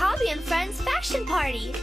Hobbie and Friends Fashion Party.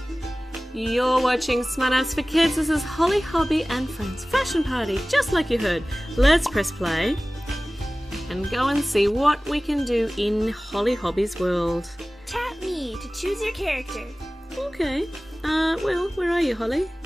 You're watching Smart for Kids. This is Holly Hobbie and Friends Fashion Party, just like you heard. Let's press play and go and see what we can do in Holly Hobbie's world. Tap me to choose your character. Okay. Uh, well, where are you, Holly?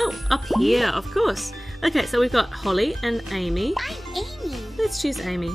Oh, up here, of course. Okay, so we've got Holly and Amy. I'm Amy. Let's choose Amy.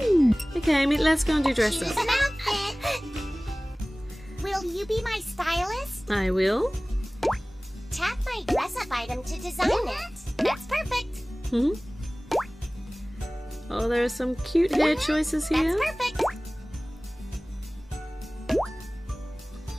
Okay, Amy, let's go and do dress up. an outfit. Will you be my stylist? I will. Tap my dress up item to design it. That's perfect. Hmm. Oh, there are some cute hair choices here. That's perfect.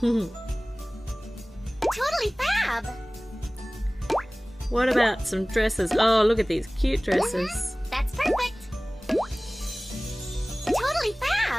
Totally fab. what about some dresses? Oh, look at these cute dresses.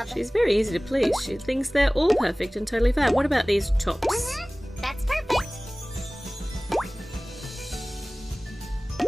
Fab. She's very easy to please. She thinks they're all perfect and totally fab. What about these tops? Mhm. That's perfect.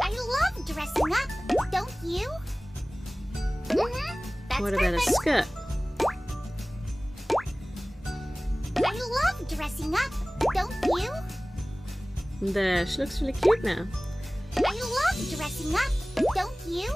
I love dressing up, don't you? Mhm. That's What about a skirt? I love dressing up, don't you? There, she looks really cute now. I love dressing up, don't you?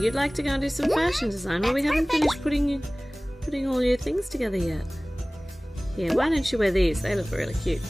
You'd like to go and do some fashion design? Well, we haven't finished putting you, putting all your things together yet. Yeah, why don't you wear these? They look really cute.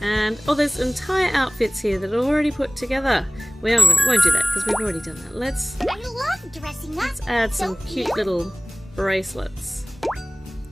And oh, there's entire outfits here that are already put together. We won't, won't do that because we've already done that. Let's I love dressing up. let's add some cute little bracelets.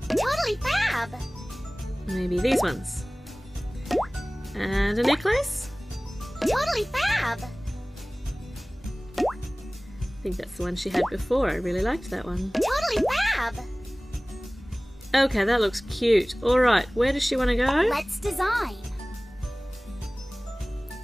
Totally fab. Maybe these ones. And a necklace. Totally fab. I think that's the one she had before. I really liked that one. Totally fab. Okay, that looks cute. All right, where does she want to go? Let's design.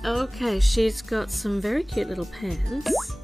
Okay, she's got some very cute little pants.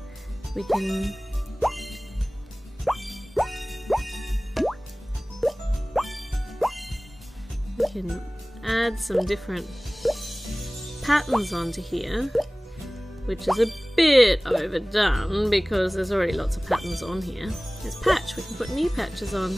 We can. We can add some different patterns onto here, which is a bit overdone because there's already lots of patterns on here. There's patch, we can put new patches on.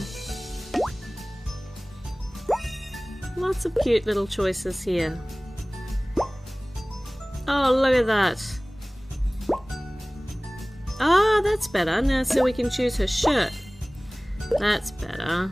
Lots of cute little choices here. Oh, look at that. Ah, that's better. Now, so we can choose her shirt. That's better.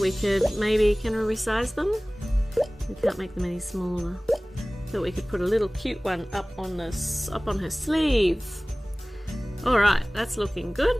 We could maybe, can we resize them? We can't make them any smaller. We could put a little cute one up on this, up on her sleeve. All right, that's looking good.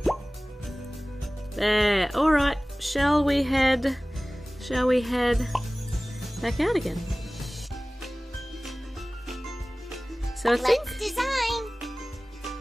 There. All right. Shall we head? Shall we head back out again? So I think Let's design.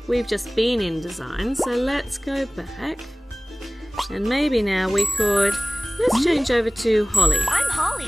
we've just been in design, so let's go back. And maybe now we could let's change over to Holly. I'm Holly.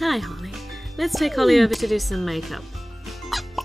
Hi Holly. Let's take Holly over to do some makeup.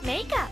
Makeup.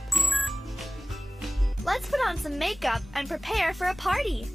Let's put on some makeup and prepare for a party.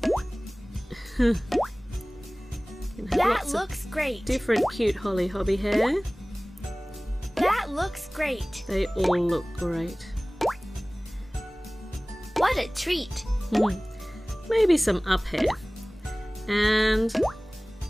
That looks great. different cute Holly Hobbie hair. That looks great. They all look great. What a treat. Mhm. Maybe some up hair. And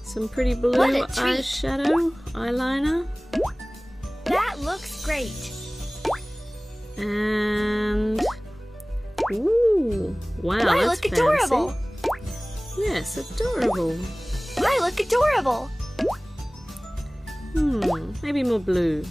some pretty blue What a treat. eyeshadow, eyeliner. That great. And ooh, wow, I that's look fancy. adorable. Yes, adorable. I look adorable. Hmm, maybe more blue.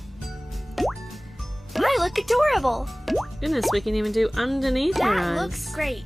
I look adorable. Goodness, we can even do underneath her That looks great.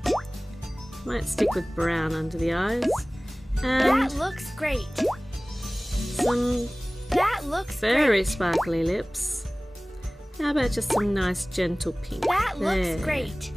Might stick with brown under the eyes. And That looks great. some That looks very great. sparkly lips. How about just some nice gentle pink? That there. looks great.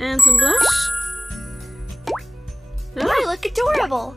And some blush. I Oh, look adorable.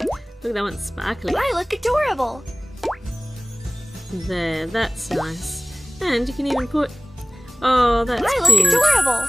look, that one's sparkly. I look adorable. There, that's nice. And you can even put. Oh, that's I look cute. adorable.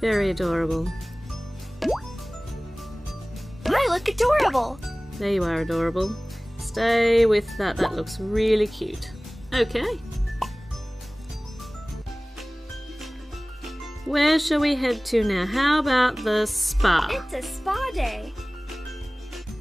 Very adorable. I look adorable. There you are, adorable. Stay with that. That looks really cute. Okay. Where shall we head to now? How about the spa? It's a spa day.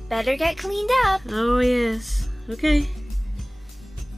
Better get cleaned up. Oh, yes. Okay.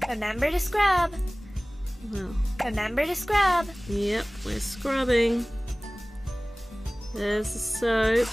Remember to scrub. Well, Remember to scrub. yep, we're scrubbing. There's the soap.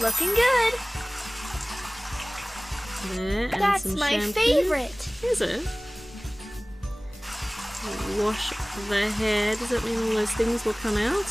Looking good. There, and That's my favorite. Is it? Wash the hair. Does that mean all those things will come out?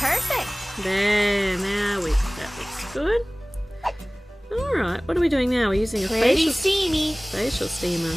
Perfect. There, now we that looks good. Alright, what are we doing now? We're using a Pretty facial steamy. facial steamer.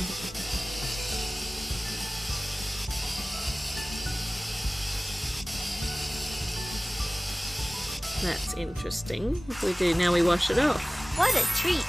That's interesting. What do we do? Now we wash it off. What a treat.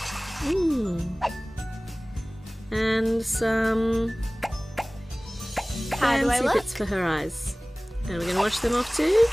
Mm. And some How do I fancy look? bits for her eyes. And we're going to wash them off too.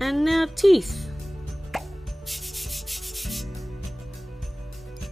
And now teeth.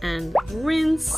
And rinse.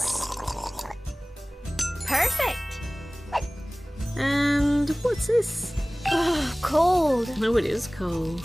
Perfect. And what's this? Oh, cold. No, it is cold.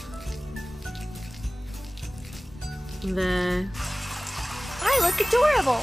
There. I look adorable.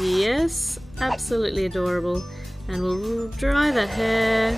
Yes, absolutely adorable. And we'll dry that hair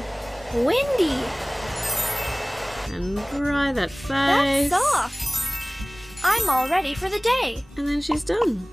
Windy. and dry that face. That's soft. I'm all ready for the day. And then she's done.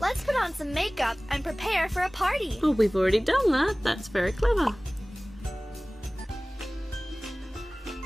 Let's put on some makeup and prepare for a party. Oh, we've already done that. That's very clever.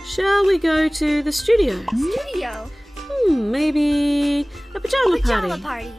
Shall we go to the studio? Studio. Hmm, maybe a pajama, Pajama party. party.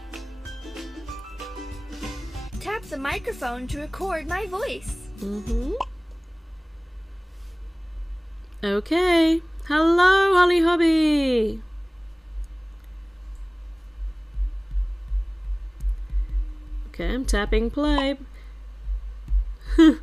Tap the microphone to record my voice. Mm-hmm. Okay. Hello, Holly Hobbie. Okay, I'm tapping play.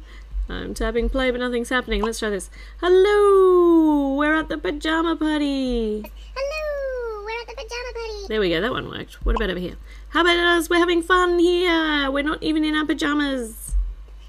I'm tapping play, but nothing's happening. Let's try this. Hello! We're at the pajama party. Hello, we're at the pajama party. There we go, that one worked. What about over here? How about us? We're having fun here. We're not even in our pajamas.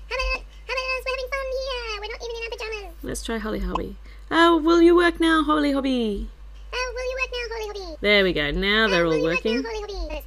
How about, how about us? We're having fun here. We're not even in our pajamas. Let's try Holly Hobbie. Oh, will you work now, Holly Hobbie? Oh, will you work now, Holly Hobbie? There we go. Now oh, they're Oh, all will you work working. now, Holly Hobbie?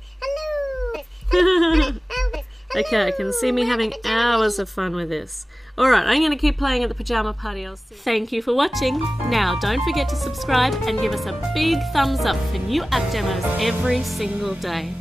Hello. Okay, I can see me having hours of fun with this. Alright, I'm going to keep playing at the pajama party. I'll see. Thank you for watching. Now, don't forget to subscribe and give us a big thumbs up for new app demos every single day.